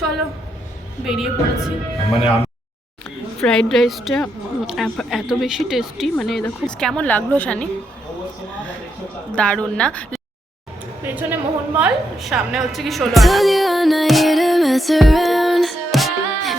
চলো বেরিয়ে পড়েছি। মানে ফ্রাইড রাইসটা এত বেশি টেস্টি মানে দেখো। কেমন লাগল শানি দারুণ না? পেছনে মোহনমল সামনে হচ্ছে কি ষোলো.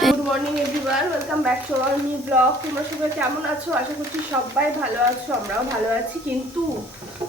Good morning everyone welcome back to our new vlog তোমরা সবাই কেমন আছো? আশা করছি সবাই ভালো আছো আমরাও ভালো আছি। কিন্তু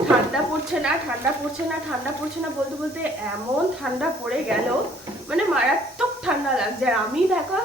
ঠান্ডা পড়ছে না ঠান্ডা পড়ছে না ঠান্ডা পড়ছে না বলতে বলতে এমন ঠান্ডা পড়ে গেল মানে মারাত্মক ঠান্ডা লাগছে। আর আমি দেখো,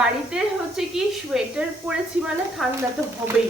বাড়িতে হচ্ছে কি সোয়েটার পরেছি মানে ঠান্ডা তো হবেই।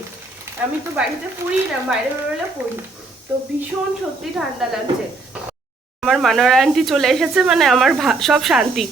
আমি তো বাড়িতে পড়ি না, বাইরে বেরোলে পড়ি তো ভীষণ সত্যি ঠান্ডা লাগছে। আমার মানোরা আন্টি চলে এসেছে মানে আমার সব শান্তি।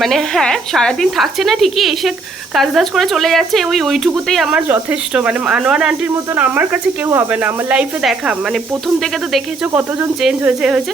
মানে হ্যাঁ সারাদিন থাকছে না ঠিকই, এসে কাজ টাজ করে চলে যাচ্ছে। ওই, ওইটুকুতেই আমার যথেষ্ট। মানে মানোয়ার আন্টির মতন আমার কাছে কেউ হবে না। আমার লাইফে দেখা মানে প্রথম থেকে তো দেখেছ কতজন চেঞ্জ হয়েছে হয়েছে।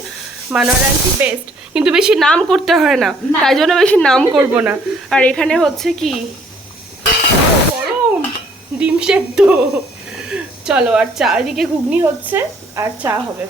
মানোয়ার আন্টি বেস্ট কিন্তু বেশি নাম করতে হয় না। তাই জন্য বেশি নাম করব না। আর এখানে হচ্ছে কি? গরম! ডিম সেদ্ধ। চলো আর চা এদিকে ঘুগনি হচ্ছে আর চা হবে।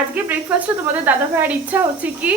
আজকে ব্রেকফাস্টে তোমাদের দাদা ভাইয়ের ইচ্ছা হচ্ছে কি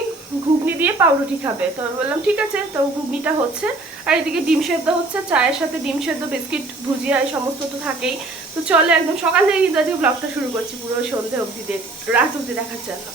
ঘুগনি দিয়ে পাউরুটি খাবে। তো আমি বললাম ঠিক আছে তো ঘুগনিটা হচ্ছে। আর এদিকে ডিম সেদ্ধ হচ্ছে চায়ের সাথে ডিম সেদ্ধ বিস্কিট ভুজিয়া এই সমস্ত তো থাকেই। তো চলে একদম সকাল থেকে কিন্তু আজকে ব্লগটা শুরু করছি পুরো সন্ধে অবধি দেখ রাত অবধি দেখার জন্য।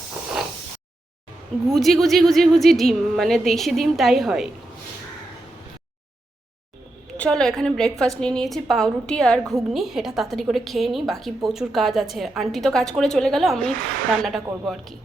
গুজি গুজি গুজি গুজি ডিম মানে দেশি ডিম তাই হয়। চলো এখানে ব্রেকফাস্ট নিয়ে নিয়েছি, পাউরুটি আর ঘুগনি, এটা তাড়াতাড়ি করে খেয়ে নিই, বাকি প্রচুর কাজ আছে। আন্টি তো কাজ করে চলে গেল, আমি রান্নাটা করব আর কি।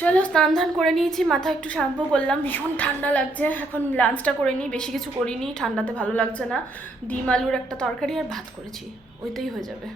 চলো স্নান ধান করে নিয়েছি মাথা একটু শ্যাম্পু করলাম, ভীষণ ঠান্ডা লাগছে। এখন লাঞ্চটা করে নিই, বেশি কিছু করিনি, ঠান্ডাতে ভালো লাগছে না। ডিম, আলুর একটা তরকারি আর ভাত করেছি ওইটাই হয়ে যাবে।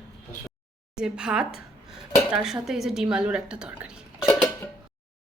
যে ভাত, তার সাথে এই যে ডিম, আলুর একটা তরকারি।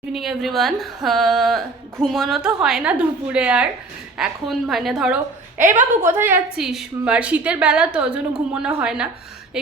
ইভিনিং এভরিওয়ান ঘুমানো তো হয় না দুপুরে আর। এখন মানে ধরো, এই বাবু কোথায় যাচ্ছিস? শীতের বেলা তো ওই জন্য ঘুমানো হয় না।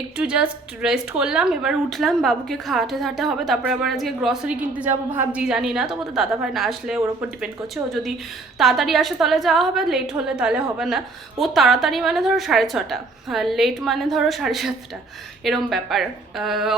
একটু জাস্ট রেস্ট করলাম, এবার উঠলাম, বাবুকে খাওয়াতে থাকতে হবে, তারপরে আবার আজকে গ্রসারি কিনতে যাব ভাবছি, জানি না তবু তো দাদা ভাই না আসলে ওর ওপর ডিপেন্ড করছে, ও যদি তাড়াতাড়ি আসে তাহলে যাওয়া হবে লেট হলে তাহলে হবে না। ও তাড়াতাড়ি মানে ধরো সাড়ে ছটা, আর লেট মানে ধরো সাড়ে সাতটা, এরম ব্যাপার।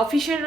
অফিসের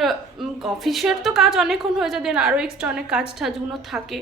অফিসের তো কাজ অনেকক্ষণ হয়ে যায় দেন আরও এক্সট্রা অনেক কাজ টাজগুলো থাকে,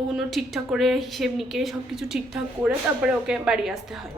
ওগুলো ঠিকঠাক করে হিসেব নিকে সব কিছু ঠিকঠাক করে তারপরে ওকে বাড়ি আসতে হয়।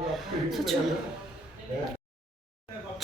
চলো।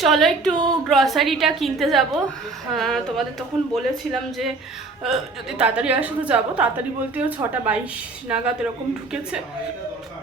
চলো একটু গ্রসারিটা কিনতে যাব। তোমাদের তখন বলেছিলাম যে যদি তাড়াতাড়ি আসে তো যাব, তাড়াতাড়ি বলতেও ছটা বাইশ নাগাদ এরকম ঢুকেছে।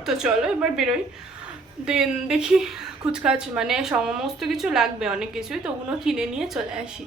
তো চলো এবার বেরোই। দেন দেখি কুচকাচ মানে সমস্ত কিছু লাগবে, অনেক কিছুই, তো ওগুলো কিনে নিয়ে চলে আসি।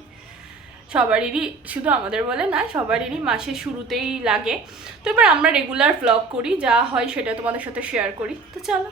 সবারই শুধু আমাদের বলে না সবারই মাসের শুরুতেই লাগে। তো এবার আমরা রেগুলার ব্লগ করি, যা হয় সেটা তোমাদের সাথে শেয়ার করি। তো চলো।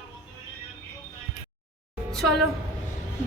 চলো।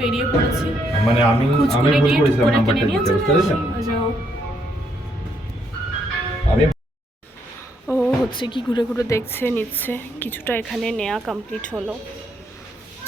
বেরিয়ে পড়েছি। মানে আমি আমি করে ভুল গিয়ে করেছিলাম নাম্বারটা দিতে বুঝতে পেরেছেন? আমি ও হচ্ছে কি ঘুরে ঘুরে দেখছে নিচ্ছে। কিছুটা এখানে নেওয়া কমপ্লিট হলো।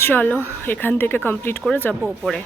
চলো এখান থেকে কমপ্লিট করে যাব ওপরে।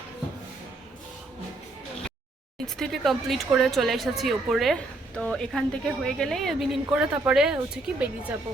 নিচ থেকে কমপ্লিট করে চলে এসেছি ওপরে। তো এখান থেকে হয়ে গেলে বিলিং করে তারপরে হচ্ছে কি বেরিয়ে যাব।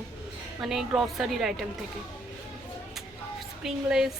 মানে গ্রসারির আইটেম থেকে। স্প্রিংলেস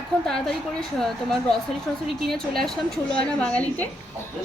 এখন তাড়াতাড়ি করে তোমার গ্রসারি ট্রসারি কিনে চলে আসলাম ষোলো আনা বাঙালিতে।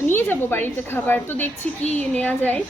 নিয়ে যাব বাড়িতে খাবার তো দেখছি কি নেওয়া যায়।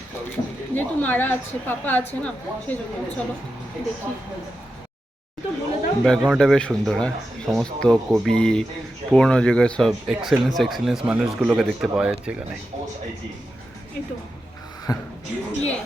যেহেতু মারা আছে পাপা আছে না সেই জন্য চলো দেখি। ব্যাকগ্রাউন্ডটা বেশ সুন্দর হ্যাঁ? সমস্ত কবি পুরোনো যুগের সব এক্সেলেন্স এক্সেলেন্স মানুষগুলোকে দেখতে পাওয়া যাচ্ছে এখানে। ইয়ে।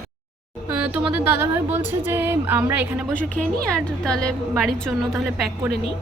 তোমাদের দাদাভাই বলছে যে আমরা এখানে বসে খেয়ে নিই আর তাহলে বাড়ির জন্য তাহলে প্যাক করে নিই।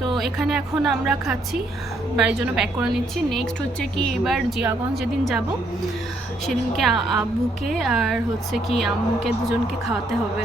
তো এখানে এখন আমরা খাচ্ছি, বাড়ির জন্য প্যাক করে নিচ্ছি। নেক্সট হচ্ছে কি, এবার জিয়াগঞ্জ যেদিন যাব, সেদিনকে আব্বুকে আর হচ্ছে কি আম্মুকে দুজনকে খাওয়াতে হবে।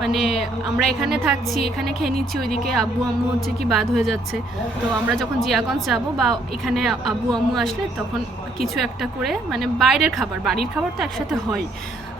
মানে আমরা এখানে থাকছি, এখানে খেয়ে নিচ্ছি, ওইদিকে আব্বু আম্মু হচ্ছে কি বাদ হয়ে যাচ্ছে। তো আমরা যখন জিয়াগঞ্জ যাব বা এখানে আব্বু আম্মু আসলে তখন কিছু একটা করে মানে বাইরের খাবার, বাড়ির খাবার তো একসাথে হয়।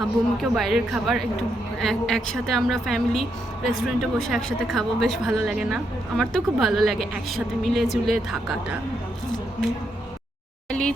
আব্বু আম্মুকেও বাইরের খাবার একটু এক- একসাথে আমরা ফ্যামিলি রেস্টুরেন্টে বসে একসাথে খাব বেশ ভালো লাগে না? আমার তো খুব ভালো লাগে একসাথে মিলে জুলে থাকাটা।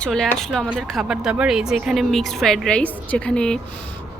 চলে আসলো আমাদের খাবার দাবার এই যে এখানে মিক্সড ফ্রাইড রাইস যেখানে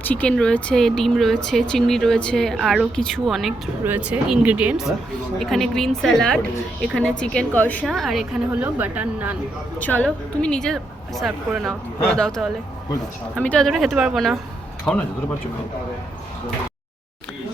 চিকেন রয়েছে ডিম রয়েছে চিংড়ি রয়েছে আরও কিছু অনেক রয়েছে ইনগ্রিডিয়েন্টস এখানে গ্রিন স্যালাড এখানে চিকেন কষা আর এখানে হলো বাটার নান। চলো তুমি নিজে সার্ভ করে নাও করে দাও তাহলে। আমি তো এতটা খেতে পারব না। খাও না, যতটা পারছ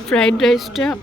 ফ্রাইড রাইসটা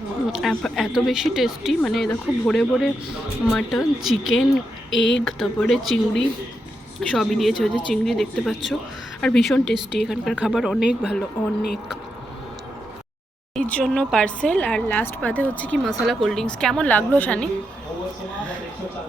এত- বেশি টেস্টি মানে দেখো ভরে ভরে মাটন, চিকেন, এগ, তারপরে চিংড়ি, সবই দিয়েছে যে চিংড়ি দেখতে পাচ্ছ। আর ভীষণ টেস্টি, এখানকার খাবার অনেক ভালো, অনেক। এর জন্য পার্সেল, আর লাস্ট পাতে হচ্ছে কি মশলা কোল্ড ড্রিঙ্কস। কেমন লাগল শানি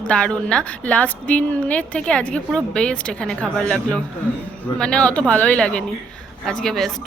দারুণ না? লাস্ট দিনের থেকে আজকে পুরো বেস্ট এখানে খাবার লাগল। মানে অত ভালোই লাগেনি। আজকে বেস্ট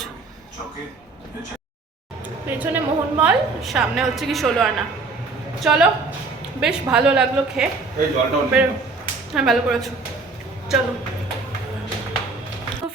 পেছনে মোহনমল সামনে হচ্ছে কি ষোলো আনা। চলো বেশ ভালো লাগল খেয়ে। হ্যাঁ ভালো করেছ। চলো।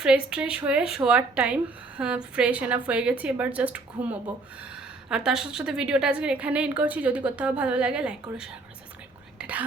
ফ্রেশ ট্রেশ হয়ে শোয়ার টাইম ফ্রেশ এনাফ হয়ে গেছি এবার জাস্ট ঘুমোবো। আর তার সাথে সাথে ভিডিওটা আজকে এখানে এন্ড করছি। যদি কোথাও ভালো লাগে লাইক করো শেয়ার করো সাবস্ক্রাইব করো। টাটা।